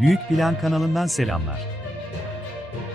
Büyük Plan kanalından selamlar.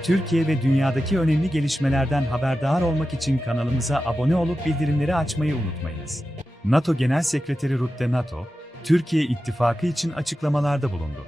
Türkiye ve dünyadaki önemli gelişmelerden haberdar olmak için kanalımıza abone olup bildirimleri açmayı unutmayınız. NATO Genel Sekreteri Rutte NATO, Türkiye ittifakı için açıklamalarda bulundu.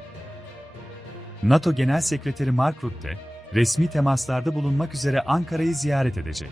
NATO Genel Sekreteri Mark Rutte, resmi temaslarda bulunmak üzere Ankara'yı ziyaret edecek.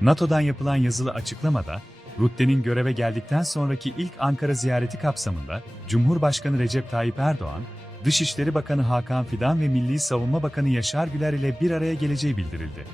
NATO'dan yapılan yazılı açıklamada, Rutte'nin göreve geldikten sonraki ilk Ankara ziyareti kapsamında, Cumhurbaşkanı Recep Tayyip Erdoğan, Dışişleri Bakanı Hakan Fidan ve Milli Savunma Bakanı Yaşar Güler ile bir araya geleceği bildirildi.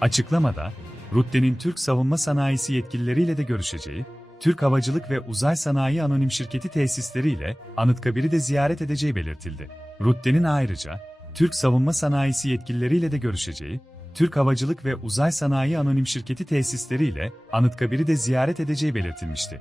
Açıklamada, Rutte'nin Türk savunma sanayisi yetkilileriyle de görüşeceği, Türk Havacılık ve Uzay Sanayi Anonim Şirketi tesisleriyle Anıtkabir'i de ziyaret edeceği belirtildi. Rutte'nin ayrıca, Türk savunma sanayisi yetkilileriyle de görüşeceği, Türk Havacılık ve Uzay Sanayi Anonim Şirketi tesisleriyle Anıtkabir'i de ziyaret edeceği belirtilmişti.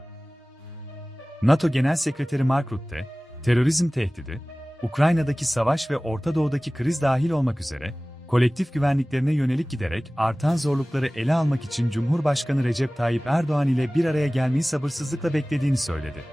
NATO Genel Sekreteri Mark Rutte, terörizm tehdidi, Ukrayna'daki savaş ve Orta Doğu'daki kriz dahil olmak üzere, kolektif güvenliklerine yönelik giderek artan zorlukları ele almak için Cumhurbaşkanı Recep Tayyip Erdoğan ile bir araya gelmeyi sabırsızlıkla beklediğini söyledi.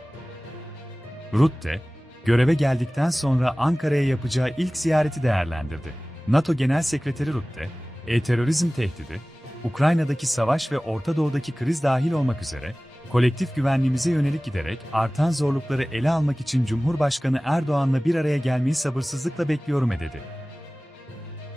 Rutte, göreve geldikten sonra Ankara'ya yapacağı ilk ziyareti değerlendirdi. NATO Genel Sekreteri Rutte, e-terörizm tehdidi, Ukrayna'daki savaş ve Orta Doğu'daki kriz dahil olmak üzere, kolektif güvenliğimize yönelik giderek artan zorlukları ele almak için Cumhurbaşkanı Erdoğan'la bir araya gelmeyi sabırsızlıkla bekliyorum dedi.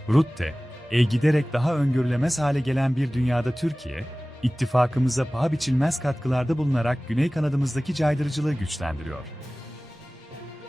Rutte, e giderek daha öngörülemez hale gelen bir dünyada Türkiye, ittifakımıza paha biçilmez katkılarda bulunarak güney kanadımızdaki caydırıcılığı güçlendiriyor.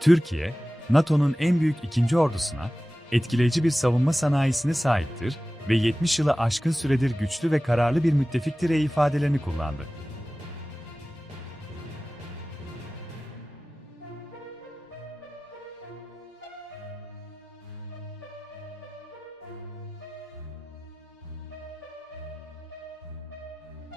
Türkiye, NATO'nun en büyük ikinci ordusuna, etkileyici bir savunma sanayisine sahiptir ve 70 yılı aşkın süredir güçlü ve kararlı bir müttefiktir e ifadelerini kullandı.